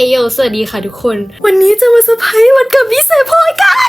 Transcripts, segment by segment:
เอโยสวัสดีค่ะทุกคน วันนี้จะมาเซอร์ไพรส์วันเกิดพิเศษพอยกัน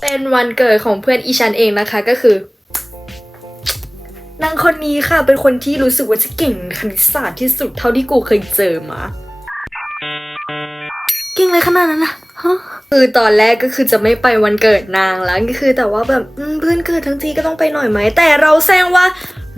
เป็นวันเกิดของเพื่อนอีชันเองนะคะก็คือนางคนนี้ค่ะเป็นคนที่รู้สึกว่าจะเก่งคณิตศาสตร์ที่สุดเท่าที่กูเคยเจอมา เก่งเลยขนาดนั้นนะฮะ คือตอนแรกก็คือจะไม่ไปวันเกิดนางแล้วก็คือแต่ว่าแบบเพื่อนเกิดทั้งทีก็ต้องไปหน่อยไหม แต่เราแซงว่า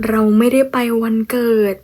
เราไม่ได้ไปวันเกิด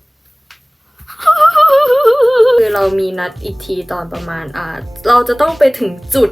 คือเรามีนัดอีกทีตอนประมาณอ่าเราจะต้องไปถึงจุด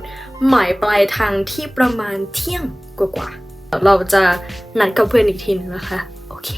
หมายปลายทางที่ประมาณเที่ยงกว่าๆเราจะนัดกับเพื่อนอีกทีนึงนะคะ โอเค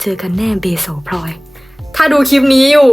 เจอกันแน่เบโซพลอย ถ้าดูคลิปนี้อยู่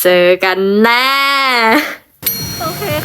เจอกันแน่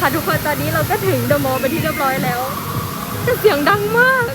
ค่ะทุกคนตอนนี้เราก็ถึงเดอะมอลล์ไปนที่เรียบร้อยแล้วแต่เสียงดังมาก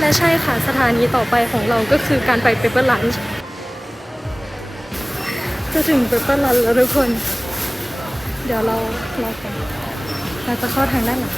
และใช่ค่ะสถานีต่อไปของเราก็คือการไปเปเปอร์ลันช์จะถึงเปเปอร์ลันช์แล้วทุกคน เดี๋ยวเรารอกันเราจะเข้าทางด้านหลัง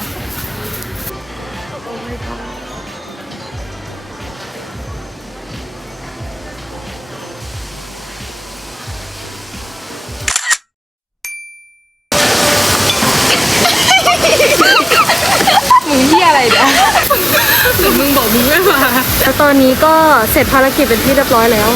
มึงบอกมึงไม่มาแล้วตอนนี้ก็เสร็จภารกิจเป็นที่เรียบร้อยแล้ว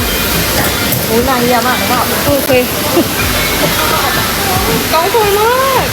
โอ้ยนางเฮียมากว่าโอเคกองสวยมาก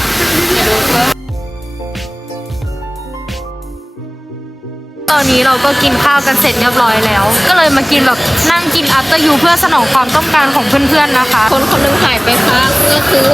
ตอนนี้เราก็กินข้าวกันเสร็จเรียบร้อยแล้ว ก็เลยมากินแบบนั่งกินอั t เตอร์ยูเพื่อสนองความต้องการของเพื่อนๆนะคะ คนคนหนึงหายไปค่ะก็คือ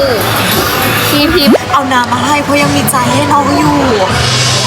พี่พิมพ์เอาน้ำมาให้เพราะยังมีใจให้น้องอยู่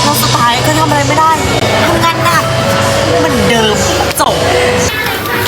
เราสุดท้ายก็ทำอะไรไม่ได้ทำงานหนัก เหมือนเดิมจบ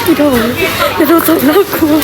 พี่โดนพี่โดนสมน่ากลัว